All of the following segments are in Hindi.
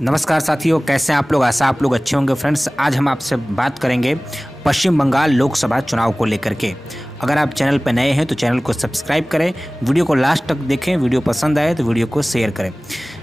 नमस्कार साथियों, कैसे हैं आप लोग? आशा आप लोग अच्छे होंगे। फ्रेंड्स, आज हम आपसे बात करेंगे पश्चिम बंगाल लोकसभा चुनाव को लेकर के। अगर आप चैनल पर नए हैं तो चैनल को सब्सक्राइब करें, वीडियो को लास्ट तक देखें, वीडियो पसंद आए तो वीडियो को शेयर करें।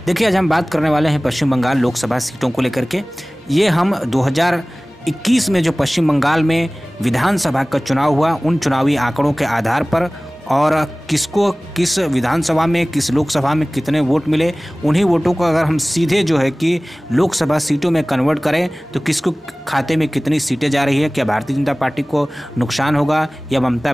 देखिए, आज हम बात करने वाले हैं पश्चिम बंगाल लोकसभा सीटों को लेकर के। ये हम 2021 में जो पश्चिम बंगाल में विधानसभा का चुनाव हुआ, उन चुनावी आंकड़ों के आधार पर और किसको, किस विधानसभा में, किस लोकसभा में कितने वोट मिले, उन्हीं वोटों को अगर हम सीधे जो है कि लोकसभा सीटों में कन्वर्ट करें तो किसको खाते में कितनी सीटें जा रही है? क्या भारतीय जनता पार्टी को नुकसान होगा? या ममता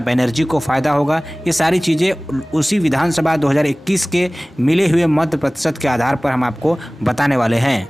बनर्जी को फ़ायदा होगा? ये सारी चीज़ें उसी विधानसभा 2021 के मिले हुए मत प्रतिशत के आधार पर हम आपको बताने वाले हैं।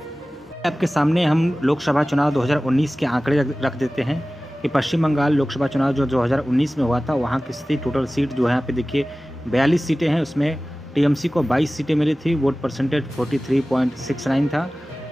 आपके सामने हम लोकसभा चुनाव 2019 के आंकड़े रख देते हैं। कि पश्चिम बंगाल लोकसभा चुनाव जो 2019 में हुआ था, वहाँ की स्थिति टोटल सीट जो है यहाँ पे देखिए, बयालीस सीटें हैं, उसमें टीएमसी को 22 सीटें मिली थी वोट परसेंटेज 43.69 था।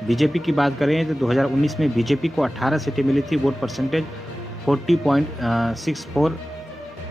बीजेपी की बात करें तो 2019 में बीजेपी को 18 सीटें मिली थी वोट परसेंटेज 40.64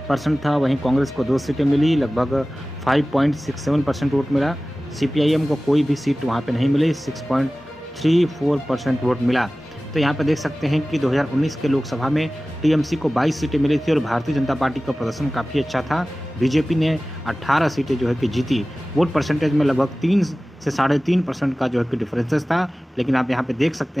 परसेंट था, वहीं कांग्रेस को दो सीटें मिली, लगभग 5.67 परसेंट वोट मिला। सीपीआईएम को कोई भी सीट वहाँ पे नहीं मिली 6.34 परसेंट वोट मिला। तो यहाँ पर देख सकते हैं कि 2019 के लोकसभा में टीएमसी को 22 सीटें मिली थी और भारतीय जनता पार्टी का प्रदर्शन काफ़ी अच्छा था। बीजेपी ने 18 सीटें जो है कि जीती। वोट परसेंटेज में लगभग तीन से साढ़े तीन परसेंट का जो है कि डिफरेंसेस था। लेकिन आप यहाँ पे देख सकते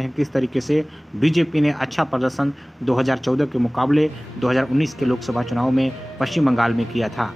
हैं किस तरीके से बीजेपी ने अच्छा प्रदर्शन 2014 के मुकाबले 2019 के लोकसभा चुनाव में पश्चिम बंगाल में किया था।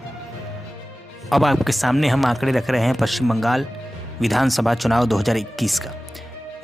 अब आपके सामने हम आंकड़े रख रहे हैं पश्चिम बंगाल विधानसभा चुनाव 2021 का।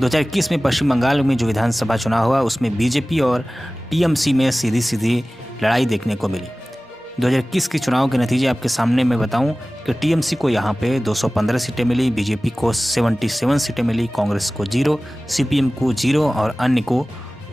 2021 में पश्चिम बंगाल में जो विधानसभा चुनाव हुआ, उसमें बीजेपी और टीएमसी में सीधी सीधी लड़ाई देखने को मिली। 2021 के चुनाव के नतीजे आपके सामने मैं बताऊँ कि टीएमसी को यहाँ पे 215 सीटें मिली, बीजेपी को 77 सीटें मिली, कांग्रेस को ज़ीरो, सीपीएम को ज़ीरो और अन्य को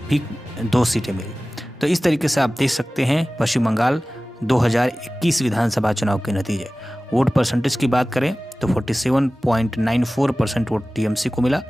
भी दो सीटें मिली। तो इस तरीके से आप देख सकते हैं पश्चिम बंगाल 2021 विधानसभा चुनाव के नतीजे। वोट परसेंटेज की बात करें तो 47.94 परसेंट वोट टीएमसी को मिला।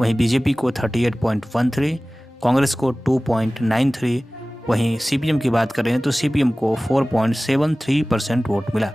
वहीं बीजेपी को 38.13 कांग्रेस को 2.93 वहीं सीपीएम की बात करें तो सीपीएम को 4.73 परसेंट वोट मिला।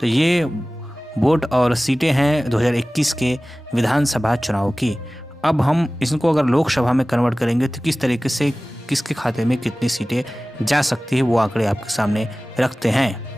तो ये वोट और सीटें हैं 2021 के विधानसभा चुनाव की। अब हम इसको अगर लोकसभा में कन्वर्ट करेंगे तो किस तरीके से किसके खाते में कितनी सीटें जा सकती है वो आंकड़े आपके सामने रखते हैं।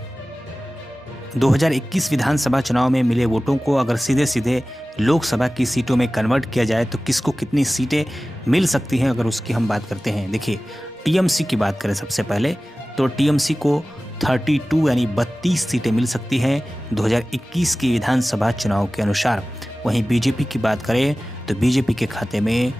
2021 विधानसभा चुनाव में मिले वोटों को अगर सीधे सीधे लोकसभा की सीटों में कन्वर्ट किया जाए तो किसको कितनी सीटें मिल सकती हैं अगर उसकी हम बात करते हैं? देखिए, टीएमसी की बात करें सबसे पहले तो टीएमसी को 32 यानी 32 सीटें मिल सकती हैं 2021 की विधानसभा चुनाव के अनुसार। वहीं बीजेपी की बात करें तो बीजेपी के खाते में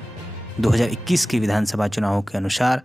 2021 के विधानसभा चुनाव के अनुसार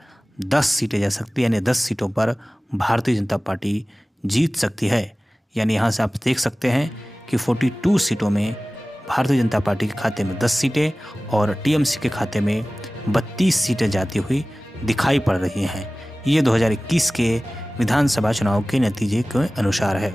10 सीटें जा सकती हैं, यानी 10 सीटों पर भारतीय जनता पार्टी जीत सकती है। यानी यहाँ से आप देख सकते हैं कि 42 सीटों में भारतीय जनता पार्टी के खाते में 10 सीटें और टीएमसी के खाते में 32 सीटें जाती हुई दिखाई पड़ रही हैं। ये 2021 के विधानसभा चुनाव के नतीजे के अनुसार है।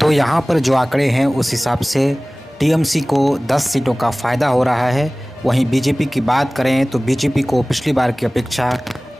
तो यहाँ पर जो आंकड़े हैं, उस हिसाब से टीएमसी को 10 सीटों का फ़ायदा हो रहा है। वहीं बीजेपी की बात करें तो बीजेपी को पिछली बार की अपेक्षा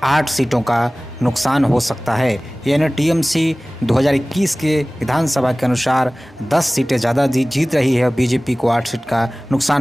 आठ सीटों का नुकसान हो सकता है। यानी टीएमसी 2021 के विधानसभा के अनुसार 10 सीटें ज़्यादा जीत रही है। बीजेपी को आठ सीट का नुकसान